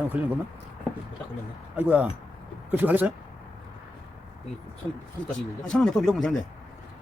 잘못 걸리는 것만? 딱 걸렸네. 아이고야. 그걸 들어가겠어요? 여기 손, 손까지 있는데. 아니, 선은 옆으로 밀어보면 되는데.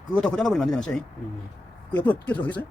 그거 더 잘라버리면 안 되잖아, 씨. 음. 그 옆으로 뛰어 들어가겠어요?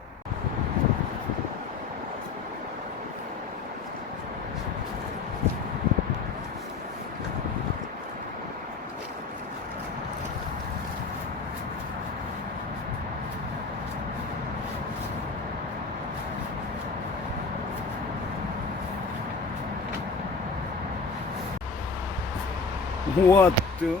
우와뜨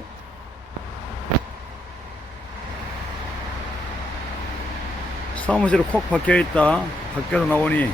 사무실에 콕 박혀 있다. 밖으로 나오니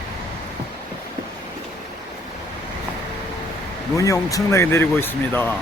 눈이 엄청나게 내리고 있습니다.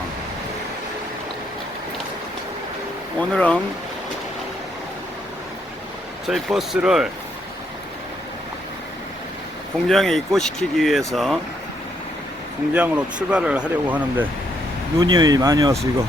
오늘은 저희 버스를 공장에 입고시키기 위해서 공장으로 출발을 하려고 하는데 눈이 많이 와서 이거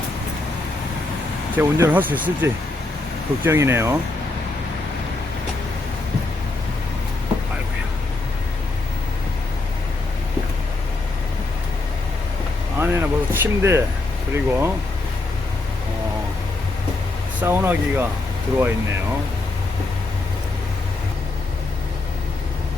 제가 운전을 할 수 있을지 걱정이네요. 아이고야. 안에는 벌써 침대 그리고 어, 사우나기가 들어와 있네요.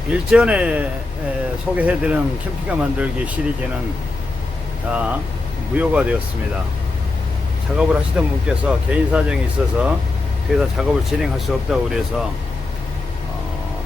일전에 에, 소개해드린 캠핑카 만들기 시리즈는 다 무효가 되었습니다. 작업을 하시던 분께서 개인 사정이 있어서 더 이상 작업을 진행할 수 없다고 그래서 어,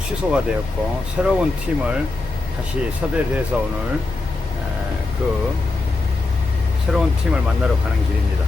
취소가 되었고 새로운 팀을 다시 섭외를 해서 오늘 에, 그 새로운 팀을 만나러 가는 길입니다.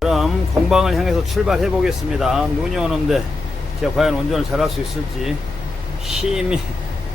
그럼 공방을 향해서 출발해 보겠습니다. 눈이 오는데 제가 과연 운전을 잘할 수 있을지 심히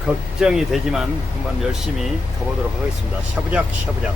걱정이 되지만 한번 열심히 가보도록 하겠습니다. 샤부작 샤부작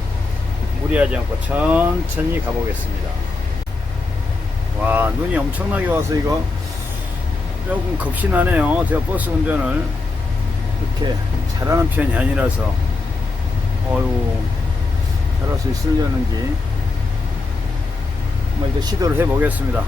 무리하지 않고 천천히 가보겠습니다. 와 눈이 엄청나게 와서 이거 조금 겁신하네요. 제가 버스 운전을 그렇게 잘하는 편이 아니라서 어유 잘할 수 있으려는지 한번 이거 시도를 해보겠습니다.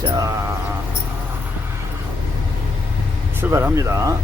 자 출발합니다.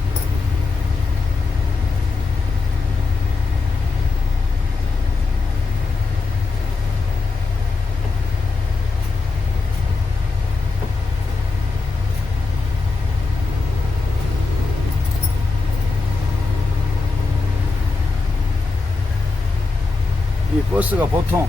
이 버스가 보통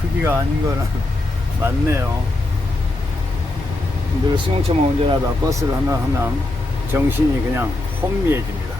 크기가 아닌 거는 맞네요. 늘 승용차만 운전하다 버스를 하나 하면 정신이 그냥 혼미해집니다.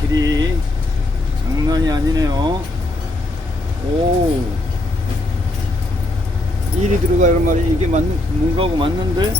길이 아니네요 오 일이 들어가는 말이 이게 맞 뭔가고 맞는데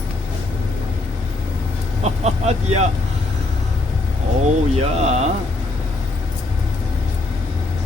야 오야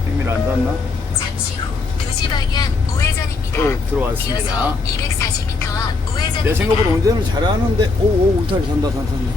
생밀 안 닿나? 잠시 후 2시 방향 우회전입니다. 오, 들어왔습니다. 이어서 240m 앞 우회전입니다. 내 생각보다 운전을 잘하는데 오오 울타리 산다 산다 산다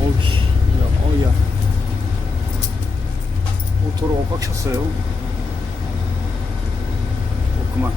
오우씨 야 어우야 오 도로가 꽉 찼어요 오 그만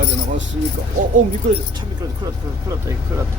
5 나왔으니까? 어, 어, 어 미끄러져 참 미끄러져 큰일 났다 큰일 났다 큰일 났다.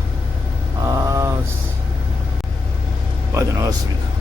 아 빠져나갔습니다.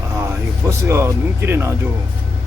아이 버스가 눈길에는 아주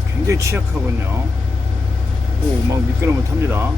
굉장히 취약하군요. 오막 미끄럼을 탑니다.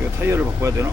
이거 타이어를 바꿔야 되나?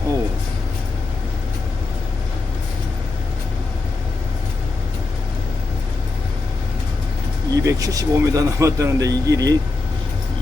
오275m 남았다는데 이 길이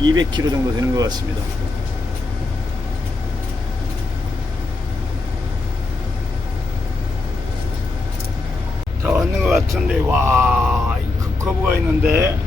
200km 정도 되는 것 같습니다. 다 왔는 것 같은데 와, 이 크- 커브가 있는데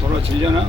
돌아질려나?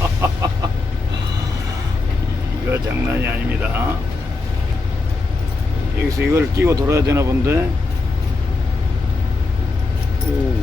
이거 장난이 아닙니다. 여기서 이걸 끼고 돌아야 되나 본데. 오.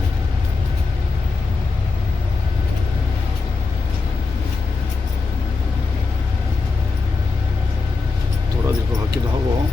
돌아야 될 것 같기도 하고.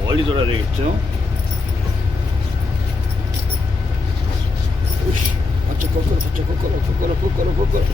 멀리 돌아야 되겠죠? 으쌰, 바짝 꺾어라, 바짝 꺾어라, 꺾어라, 꺾어라, 꺾어라.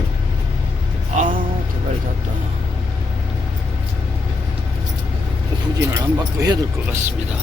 아, 대가리 닿다. 후진을 안 받고 해야 될 것 같습니다.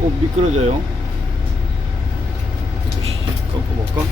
오, 미끄러져요. 으쌰, 꺾어볼까?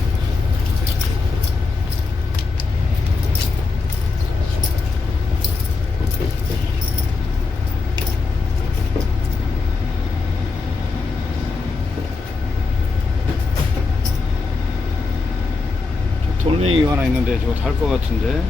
돌멩이가 하나 있는데 저거 달 것 같은데.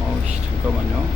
어씨 잠깐만요.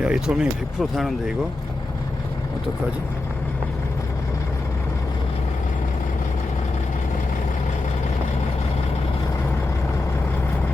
야 이 돌멩이 100% 다는데 이거? 어떡하지?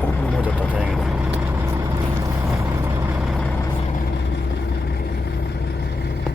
어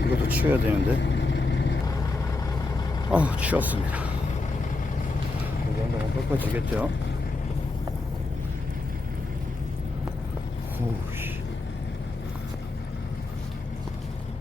이것도 치워야 되는데 아 치웠습니다. 이 정도면 꺾어지겠죠?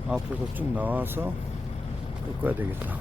앞으로 쭉 나와서 꺾어야 되겠다.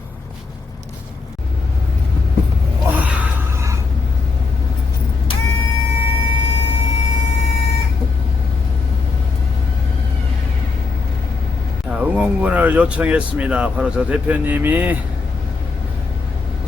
자, 응원군을 요청했습니다. 바로 저 대표님이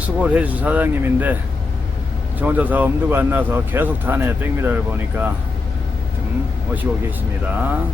수고를 해주신 사장님인데 저 혼자서 엄두가 안 나서 계속 타네 백미러를 보니까 좀 오시고 계십니다.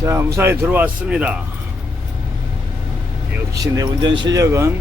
자, 무사히 들어왔습니다. 역시 내 운전 실력은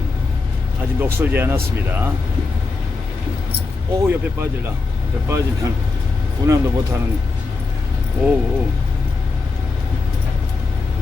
아직 녹슬지 않았습니다. 오, 옆에 빠질라. 옆에 빠지면 운함도 못하는. 오, 오.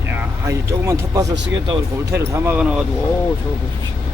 야, 이 조그만 텃밭을 쓰겠다고 울타리를 다 막아놔가지고, 오, 저거 보십시오.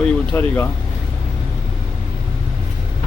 거의 울타리가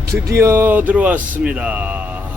드디어 들어왔습니다.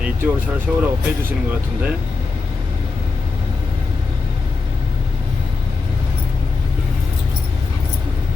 이쪽으로 잘 세우라고 빼주시는 것 같은데.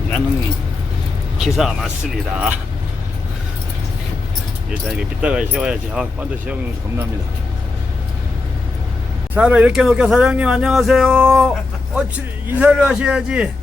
나는 기사 맞습니다. 일단 이렇게 삐딱하게 세워야지. 아, 반드시 세우는 거 겁납니다. 차를 이렇게 놓게 사장님 안녕하세요. 어, 치- 인사를 하셔야지.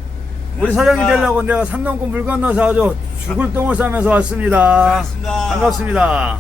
우리 사장님 되려고 내가 삼동꾼 물 건너서 아주 죽을 똥을 싸면서 왔습니다. 반갑습니다.